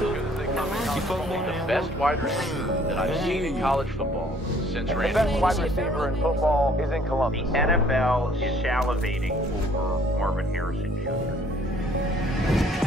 too. You fuck The best wide receiver that I've seen in college football since Randy. The best wide receiver in football is in The NFL is salivating over Marvin Harrison Jr.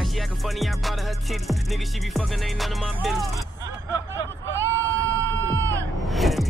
She acting funny, I brought her her titties. Nigga, she be fucking, ain't none of my business.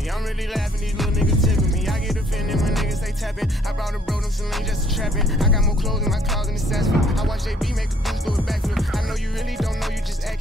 me. I'm really laughing, these little niggas tickle me. I get offended when niggas say tapping. I brought a bro them Celine just to trapping. I got more clothes in my closet than Sasford. I watch JB make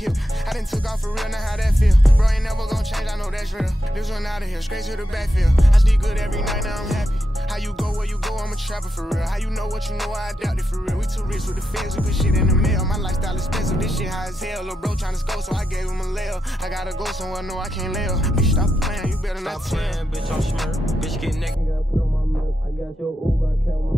hip. I done took off for real, now how that feel? Bro ain't never gonna change, I know that's real. This one out of here, straight to the backfield. I sleep good every night, now I'm happy. How you go, where you go, I'm a trapper for real. How you know what you know, I doubt it for real. We too rich with the feds, we put shit in the mail. My lifestyle expensive, this shit high as hell. Lil' bro tryna score, so I gave him a lail. I gotta go somewhere, no, I can't lay Bitch, stop playing, you better Stop not tell. playing, bitch, I'm smart. Bitch, get naked. Gotta put on my merch. I got your Uber, I kept my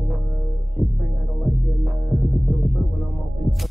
word. She freak acting like she a nerd.